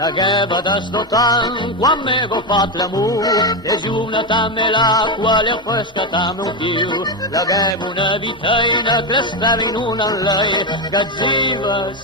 La lleva desnotant quan m'he agafat l'amunt, és una tamela qual he pescat amb un fil. La lleva una viteina, tres terrin una en l'aire, que et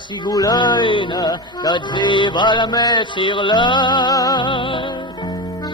si goleina, que et la més.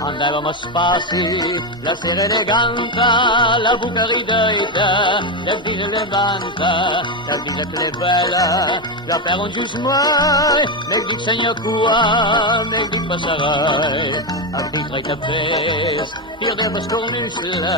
Andavamo spassi, la sera eleganta, la buca rideita, la vita levanta, la vita te bella, la per un gius mai, me dic senyor cua, me dic passarai, el dintre de pes, per de bascornis-la,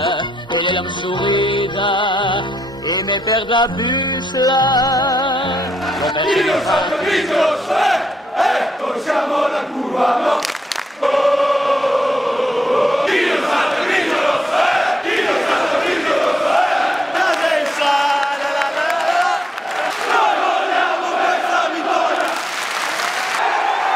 ella em sorrida, i me per la busla. Santo Cristo, eh, eh, torciamo la curva, no.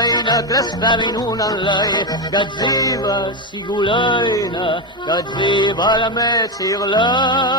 Gulaina, Trastaminuna Lai, da Jiva Sigulaina, da Jiva la Metzirlai.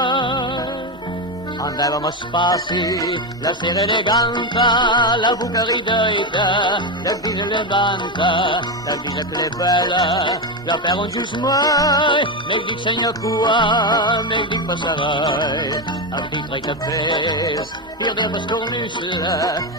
Andavamo spassi, la sera eleganta, la buca rideita, la vina levanta, la vina più bella, la per un gius mai, nel dixegna cua, nel cua, me dic passarai, el dintre i cafès, i el del bascornis-la,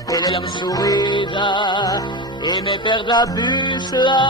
ella em sorrida, e me per la busla,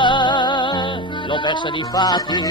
l'ho persa di fatti,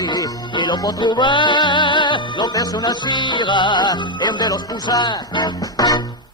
e lo può trovare, l'ho persa una sera, e un bello sposare.